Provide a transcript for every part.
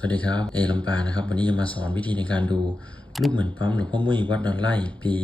สวัสดีครับ เอลำปานะครับ วันนี้จะมาสอนวิธีในการดูรูปเหมือนปั๊มหลวงพ่อมุ้ยวัดดอนไล่ปี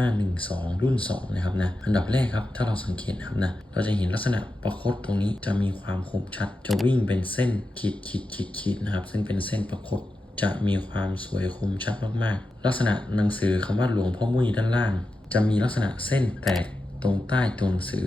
2512 รุ่น 2 นะครับนะ อันดับแรกครับ ถ้าเราสังเกตนะครับนะ เราจะเห็นลักษณะประคตตรงนี้จะมีความคมชัด จะวิ่งเป็นเส้นขีดขีดขีดขีดนะครับ ซึ่งเป็นเส้นประคตจะมีความสวยคมชัดมากๆ ลักษณะหนังสือคำว่าหลวงพ่อมุ้ยด้านล่าง จะมีลักษณะเส้นแตกตรงใต้ตัวหนังสือ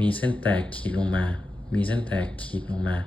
มีเส้นแตกขีดลงมา มีเส้นแตกขีดลงมา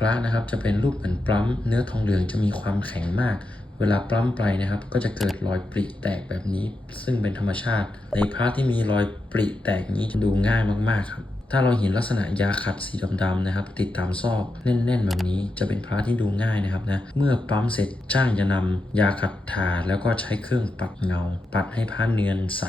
พระนะครับจะเป็นรูปเหมือนปลั๊มเนื้อทองเหลืองจะมีความแข็งมาก เวลาปลั๊มไปนะครับ ก็จะเกิดรอยปริแตกแบบนี้ ซึ่งเป็นธรรมชาติ ในพระที่มีรอยปริแตกนี้จะดูง่ายมากๆครับ ถ้าเราเห็นลักษณะยาขัดสีดำๆนะครับ ติดตามซอกแน่นๆแบบนี้จะเป็นพระที่ดูง่ายนะครับนะเมื่อปั๊มเสร็จช่างจะนำยาขัดทาแล้วก็ใช้เครื่องปัดเงา ปัดให้ผ้าเนียนใส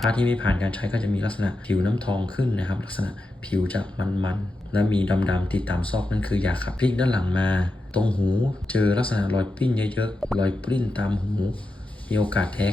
ผ้าที่ไม่ผ่านการใช้ก็จะมีลักษณะผิวน้ำทองขึ้นนะครับ ลักษณะผิวจะมันๆและมีดำๆติดตามซอกนั่นคือยาขัดพลิกด้านหลังมา ตรงหูเจอลักษณะรอยปิ้นเยอะๆรอยปริ้นตามหูมีโอกาสแท้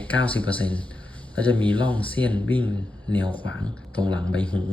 90%แล้วจะมีร่องเสี้ยนวิ่งแนวขวางตรงหลังใบหู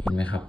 เห็นไหมครับ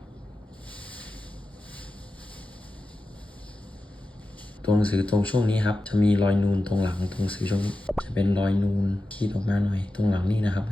ตัวหนังสือตรงช่วงนี้ครับ จะมีรอยนูนตรงหลังตรงหนังสือช่วงนี้จะเป็นรอยนูนขีดออกมาหน่อย ตรงหลังนี่นะครับ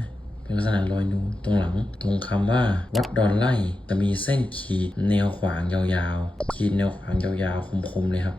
เป็นลักษณะรอยนูนตรงหลัง ตรงคำว่าวัดดอนไล่จะมีเส้นขีดแนวขวางยาวๆ ขีดแนวขวางยาวๆคมๆเลยครับ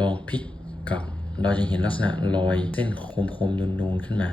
ลองพลิกกลับเราจะเห็นลักษณะรอยเส้นคมๆนูนๆขึ้นมา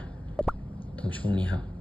ตรงช่วงนี้ครับ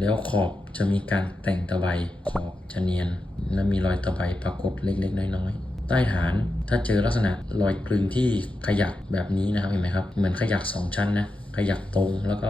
แล้วขอบจะมีการแต่งตะไบขอบจะเนียน และมีรอยตะไบปรากฏเล็กๆ น้อยๆ ใต้ฐานถ้าเจอลักษณะรอยกลึงที่ขยักแบบนี้นะครับเห็นไหมครับ เหมือนขยัก 2 ชั้นนะขยักตรงแล้วก็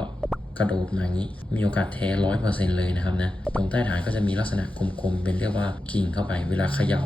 กระโดดมาอย่างนี้ มีโอกาสแท้ร้อยเปอร์เซ็นต์เลยนะครับนะตรงใต้ฐานก็จะมีลักษณะกลมๆ เป็นเรียกว่ากิ่งเข้าไป เวลาเขย่า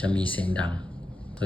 จะมีเสียงดัง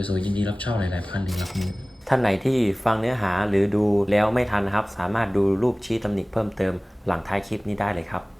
สวยๆยินดีรับเช่าหลายๆพันถึงหลักหมื่นท่านไหนที่ฟังเนื้อหาหรือดูแล้วไม่ทันนะครับ สามารถดูรูปชี้ตำหนิเพิ่มเติม หลังท้ายคลิปนี้ได้เลยครับ